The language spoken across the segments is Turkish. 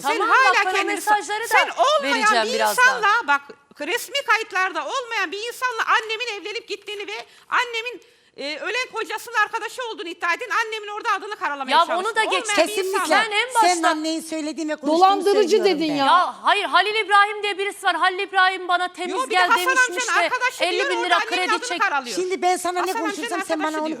Sen Tamam, hala bak o kendini mesajları da sen olmayan vereceğim bir birazdan. insanla bak resmi kayıtlarda olmayan bir insanla annemin evlenip gittiğini ve annemin e, ölen kocasının arkadaşı olduğunu iddia edin. Annemin orada adını karalamaya Ya çalıştın. onu da geç. Olmayan bir Kesinlikle. insanla. Ben en başta- Sen annenin söylediğin ve konuştuğunu Dolandırıcı söylüyorum dedin ben. ya. Ya hayır Halil İbrahim diye birisi var. Halil İbrahim bana temiz Yo, bir de gel Hasan demişmiş amcanın de arkadaşı 50 diyor, bin orada lira annemin kredi adını çek. karalıyor. Şimdi ben sana ne Hasan amcanın konuşursam sen bana arkadaşı onu diyor.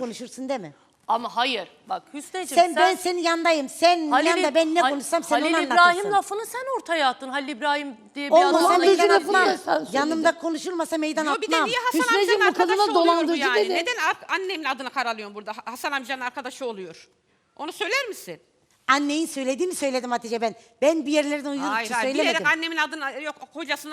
konuşursun değil mi? Ama hayır bak Hüsneciğim Sen, ben senin yanındayım. Sen Halil, yanında ben ne Hal- konuşsam sen Halil onu İbrahim anlatırsın. lafını sen ortaya attın. Halil İbrahim diye bir adam. Olmasa Dolandırıcı meydan atmam. sen söyledin. Yanımda konuşulmasa meydan Yo, bir de atmam. niye Hasan Hüsneciğim, amcanın bu kadına arkadaşı oluyor bu dolandırıcı yani? dedi. Neden ar- annemin adını karalıyorsun burada? Ha- Hasan amcanın arkadaşı oluyor. Onu söyler misin? Annenin söylediğini söyledim Hatice ben. Ben bir yerlerden uyuduğum Hayır hayır. söylemedim. Bilerek annemin adını yok kocasının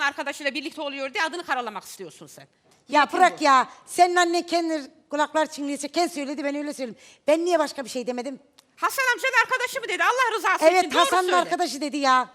arkadaşıyla birlikte oluyor diye adını karalamak istiyorsun sen. Ya bırak ya. Senin annen kendi kulaklar çınlıyorsa kendi söyledi ben öyle söyledim. Ben niye başka bir şey demedim? Hasan amcanın arkadaşı mı dedi? Allah rızası için Evet doğru Hasan'ın söyle. arkadaşı dedi ya.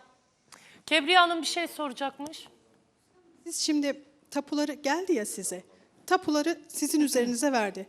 Kebriye Hanım bir şey soracakmış. Siz şimdi tapuları geldi ya size. Tapuları sizin üzerinize verdi.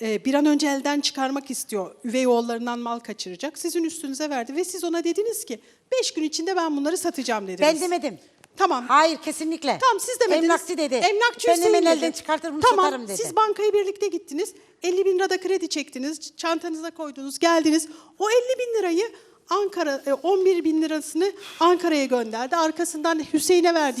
Ee, bir an önce elden çıkarmak istiyor. Üvey oğullarından mal kaçıracak. Sizin üstünüze verdi ve siz ona dediniz ki beş gün içinde ben bunları satacağım dediniz. Ben demedim. Tamam. Hayır kesinlikle. Tamam siz demediniz. Emlakçı dedi. Emlakçı ben Hüseyin hemen dedi. elden çıkartırım tamam, satarım dedi. Siz bankaya birlikte gittiniz. 50 bin lirada kredi çektiniz. Çantanıza koydunuz. Geldiniz. O 50 bin lirayı Ankara, e, 11 bin lirasını Ankara'ya gönderdi. Arkasından Hüseyin'e verdi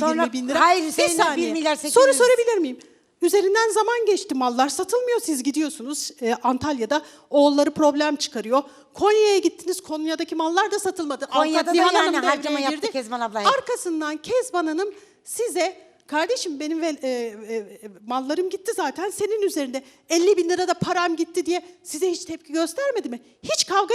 Sonra- 20 bin lira. hayır, Hüseyin'e saniye. 1 milyar 800. Soru sorabilir miyim? Üzerinden zaman geçti mallar satılmıyor siz gidiyorsunuz e, Antalya'da oğulları problem çıkarıyor. Konya'ya gittiniz Konya'daki mallar da satılmadı. Konya'da Avukat da Nihan yani Hanım devreye harcama yaptı girdi. Kezban ablaya. Arkasından Kezban Hanım size kardeşim benim ve, e, e, mallarım gitti zaten senin üzerinde 50 bin lira da param gitti diye size hiç tepki göstermedi mi? Hiç kavga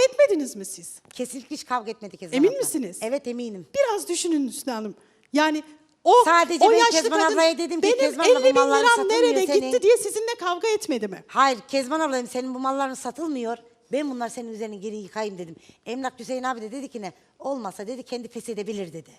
etmediniz mi siz? Kesinlikle hiç kavga etmedik Kezban Emin abla. misiniz? Evet eminim. Biraz düşünün Hüsnü Hanım. Yani o, Sadece o ben yaşlı Kezban kadın ablaya dedim ki, benim Kezban abla 50 bu bin liram satılmıyor nerede senin. gitti diye sizinle kavga etmedi mi? Hayır Kezban ablam senin bu malların satılmıyor. Ben bunlar senin üzerine geri yıkayayım dedim. Emlak Hüseyin abi de dedi ki ne? Olmasa dedi kendi pes edebilir dedi.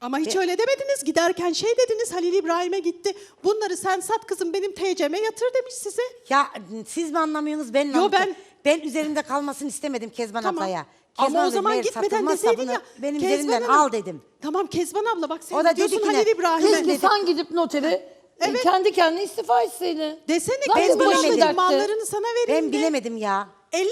Ama hiç öyle demediniz. Giderken şey dediniz Halil İbrahim'e gitti. Bunları sen sat kızım benim TC'me yatır demiş size. Ya siz mi anlamıyorsunuz ben mi Yo, anlatıyorum? ben- Ben üzerimde kalmasını istemedim Kezban Tamam. ablaya. Ama Kezban o dedim, zaman gitmeden deseydin ya. Benim Kezban üzerimden Hanım. al dedim. Tamam Kezban abla bak sen O da gidiyorsun dedi ki ne? Halil İbrahim'e. Kız sen gidip notere e, kendi kendine istifa etseydin. Desene Zaten Kezban abla mallarını sana vereyim Ben de. bilemedim ya. 50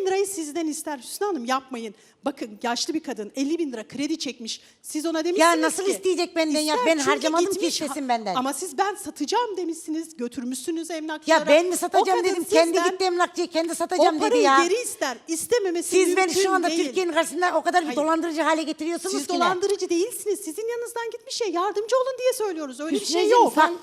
bin lirayı sizden ister Hüsnü Hanım yapmayın. Bakın yaşlı bir kadın 50 bin lira kredi çekmiş. Siz ona demişsiniz Ya nasıl ki. isteyecek benden ya? Ben çünkü harcamadım ki gitmiş. istesin benden. Ama siz ben satacağım demişsiniz. Götürmüşsünüz emlakçılara. Ya ben mi O satacağım kadın dedim. Kendi sizden gitti emlakçıya kendi O satacağım dedi parayı ya. geri ister. İstememesi Siz mümkün beni şu anda değil. Türkiye'nin karşısında o kadar bir Hayır. dolandırıcı hale getiriyorsunuz Siz ki ne? dolandırıcı değilsiniz. Sizin yanınızdan gitmiş ya yardımcı olun diye söylüyoruz. Öyle bir şey Hüsneciğim, yok. Bak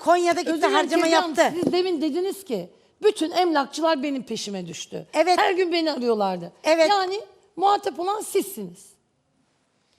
Konya'da gitti Özür dilerim harcama yaptı. Siz demin dediniz ki bütün emlakçılar benim peşime düştü. Evet. Her gün beni arıyorlardı. Evet. Yani muhatap olan sizsiniz.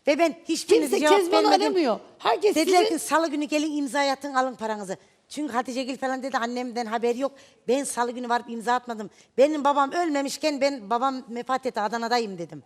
Ve ben hiçbirinize Kimse cevap Kezban'ı vermedim. aramıyor. Herkes Dediler sizi- ki salı günü gelin imza atın alın paranızı. Çünkü Hatice Gül falan dedi annemden haber yok. Ben salı günü varıp imza atmadım. Benim babam ölmemişken ben babam vefat etti Adana'dayım dedim.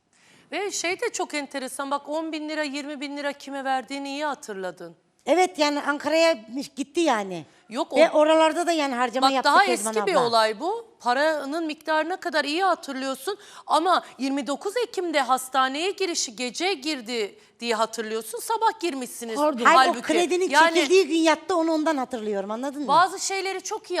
Ve şey de çok enteresan bak 10 bin lira 20 bin lira kime verdiğini iyi hatırladın. Evet yani Ankara'ya gitti yani. Yok, Ve o- oralarda da yani harcama Bak yaptı daha Kezban eski bir abla. olay bu. Paranın miktarına kadar iyi hatırlıyorsun. Ama 29 Ekim'de hastaneye girişi gece girdi diye hatırlıyorsun. Sabah girmişsiniz. Pardon. Hayır o Halbuki. kredinin yani çekildiği gün yattı onu ondan hatırlıyorum anladın mı? bazı şeyleri çok iyi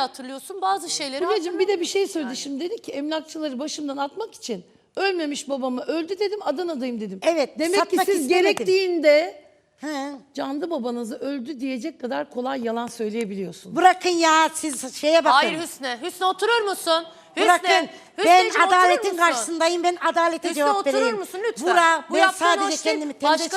hatırlıyorsun. Bazı şeyleri Kulecim bir de bir şey söyledi şimdi dedi ki emlakçıları başımdan atmak için ölmemiş babamı öldü dedim Adana'dayım dedim. Evet, Demek ki siz istemedim. gerektiğinde He. canlı babanızı öldü diyecek kadar kolay yalan söyleyebiliyorsunuz. Bırakın ya siz şeye bakın. Hayır Hüsnü. Hüsnü oturur musun? Hüsnü. Bırakın. Ben Hüsnü'cüğüm, oturur adaletin karşısındayım. Ben adalete Hüsnü cevap oturur vereyim. musun lütfen? Bura, Bu ben yaptığın sadece değil. kendimi temize Başka tür-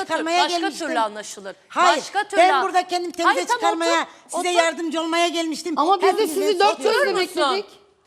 çıkarmaya başka gelmiştim. türlü anlaşılır. Hayır. Başka türlü ben an- burada kendimi temize Hayır, tamam, çıkarmaya, otur, size otur. yardımcı olmaya gelmiştim. Ama biz de Hepiniz sizi beni dört gözle Oturur musun? bekledik.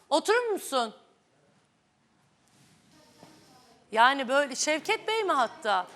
Oturur musun? Yani böyle Şevket Bey mi hatta?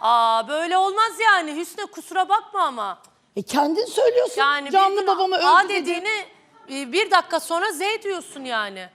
Aa böyle olmaz yani Hüsnü kusura bakma ama. E kendin söylüyorsun. Yani canlı babamı A öldü dedi. dediğini e, bir dakika sonra Z diyorsun yani.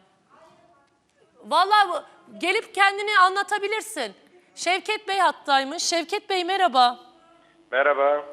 Vallahi bu- gelip kendini anlatabilirsin. Şevket Bey hattaymış. Şevket Bey merhaba. Merhaba.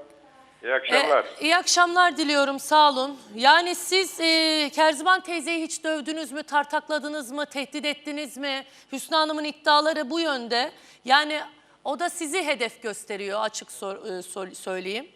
İyi akşamlar. Ee, iyi akşamlar diliyorum sağ olun. Yani siz e, Kerziban teyzeyi hiç dövdünüz mü, tartakladınız mı, tehdit ettiniz mi? Hüsnü Hanım'ın iddiaları bu yönde. Yani O da sizi hedef gösteriyor açık sor- e, sor- söyleyeyim.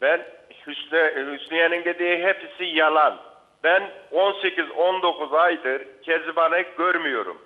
Ben Hüsnü, Hüsniye'nin dediği hepsi yalan. Ben 18-19 aydır Kezban'ı görmüyorum.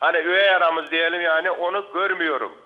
Hani üvey aramız diyelim yani onu görmüyorum.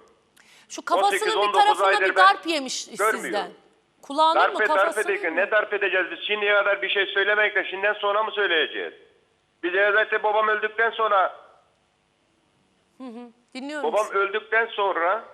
Şu kafasının 18-19 bir tarafında aydır bir darp yemiş sizden. Kulağının mı Darp et, darp kafasının edelim. mı? Ne darp edeceğiz biz? Şimdiye kadar bir şey söylemek de şimdiden sonra mı söyleyeceğiz? Biz özellikle babam öldükten sonra, Dinliyorum. babam sizi. öldükten sonra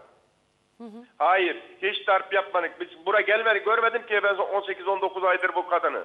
hayır hiç darp yapmadık. Biz buraya gelmedik görmedim ki ben 18-19 aydır bu kadını.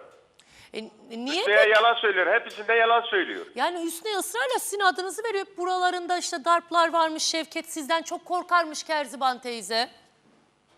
E, niye Hüsniye peki? yalan söylüyor. Hepsinde yalan söylüyor. Yani Hüsnü ısrarla sizin adınızı veriyor. Buralarında işte darplar varmış. Şevket sizden çok korkarmış Kerziban teyze.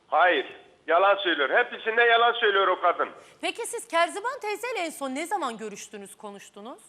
Hayır. Yalan söylüyor. Hepsinde yalan söylüyor o kadın. Peki siz Kerziban teyzeyle en son ne zaman görüştünüz, konuştunuz?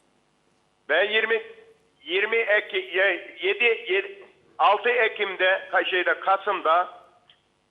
Ben 20 20 Ekim 7, 7 6 Ekim'de şeyde Kasım'da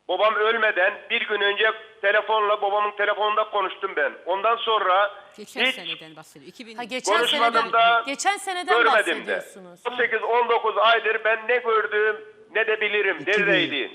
babam ölmeden bir gün önce telefonla babamın telefonunda konuştum ben. Ondan sonra Geçen hiç seneden bahsediyor. 2000 Ha geçen konuşmadım seneden, da geçen seneden görmedim de. bahsediyorsunuz. 18-19 aydır ben ne gördüm ne de bilirim. Neredeydi?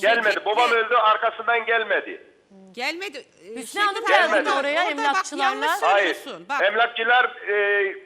Gelmedi. Babam öldü arkasından gelmedi. Gelmedi. Ee, Hüsnü Hanım geldi mi oraya, orada bak, emlakçılarla? yanlış Hayır. söylüyorsun. Bak, Emlakçılar e,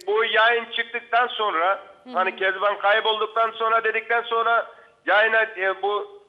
bu yayın çıktıktan sonra hani Kezban kaybolduktan sonra dedikten sonra yayına e, bu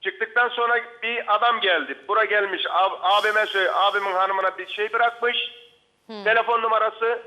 çıktıktan sonra bir adam geldi. Bura gelmiş. Ab, abime söyle, abimin hanımına bir şey bırakmış. Telefon numarası.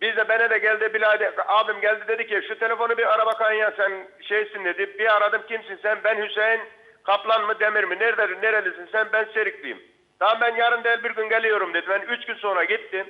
Biz de bana de geldi birader, abim geldi dedi ki şu telefonu bir ara bakan ya sen şeysin dedi. Bir aradım kimsin sen ben Hüseyin Kaplan mı Demir mi nerede nerelisin sen ben Serikliyim. Tamam ben yarın değil bir gün geliyorum dedi. Ben üç gün sonra gittim.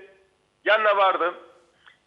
Yanına vardım.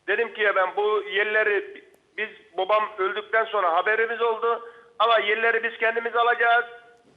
Dedim ki ya ben bu yerleri biz babam öldükten sonra haberimiz oldu. Ama yerleri biz kendimiz alacağız.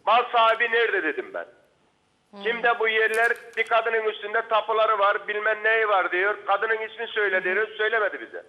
Mal sahibi nerede dedim ben. Kimde bu yerler bir kadının üstünde tapuları var bilmem neyi var diyor. Kadının ismini söyle diyor. Söylemedi bize.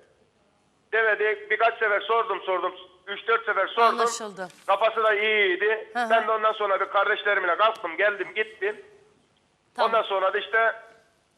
Demedi. Birkaç sefer sordum sordum. 3-4 sefer sordum. Anlaşıldı. Kafası da iyiydi. Hı hı. Ben de ondan sonra bir kardeşlerimle kalktım geldim gittim. Tamam. Ondan sonra da işte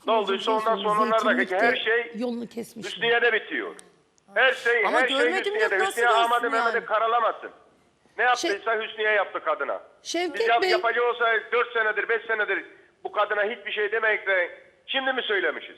ne olduysa ondan sonra onlardaki her şey yolunu kesmiş. Hüsniye'de bitiyor. Her şey, Ama her şey görmedim Hüsniye'de. yok, nasıl Hüsniye görsün Ahmet'i yani? Mehmet'i karalamasın. Ne yaptıysa Hüsniye yaptı kadına. Şevket Biz yap, Bey- yapacak olsa 4 senedir 5 senedir bu kadına hiçbir şey demeyip de şimdi mi söylemişiz?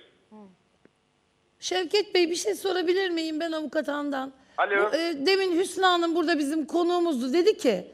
Şevket Bey bir şey sorabilir miyim ben avukat Handan? Alo. E, demin Hüsnü Hanım burada bizim konuğumuzdu. Dedi ki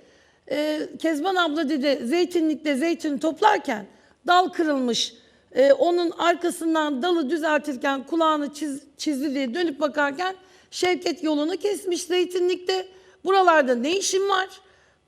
e, Kezban abla dedi zeytinlikte zeytin toplarken dal kırılmış. E, onun arkasından dalı düzeltirken kulağını çiz, çizdi diye dönüp bakarken Şevket yolunu kesmiş zeytinlikte. Buralarda ne işin var?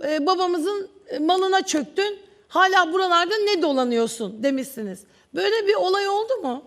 E, babamızın malına çöktün. Hala buralarda ne dolanıyorsun demişsiniz. Böyle bir olay oldu mu?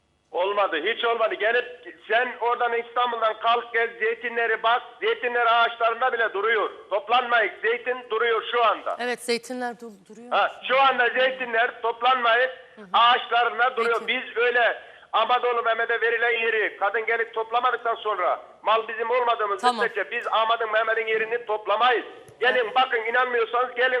Olmadı, hiç olmadı. Gelip sen oradan İstanbul'dan kalk gel zeytinleri bak. Zeytinler ağaçlarında bile duruyor. Toplanmayıp zeytin duruyor şu anda. Evet zeytinler dur- duruyor. Ha, şu anda zeytinler toplanmayıp ağaçlarına duruyor. Peki. Biz öyle Ahmadoğlu Mehmet'e verilen yeri kadın gelip toplamadıktan sonra mal bizim olmadığımız Tamam. müddetçe biz Ahmet'in Mehmet'in yerini toplamayız. Gelin bakın inanmıyorsanız gelin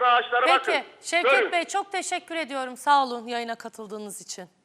ağaçlara bakın. Peki Şevket. Bey çok teşekkür ediyorum. Sağ olun yayına katıldığınız için.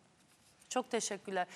Çok teşekkürler.